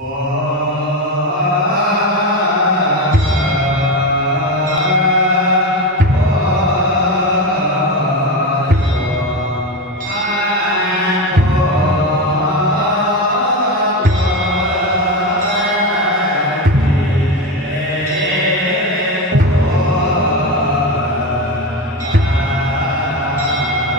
Whoa.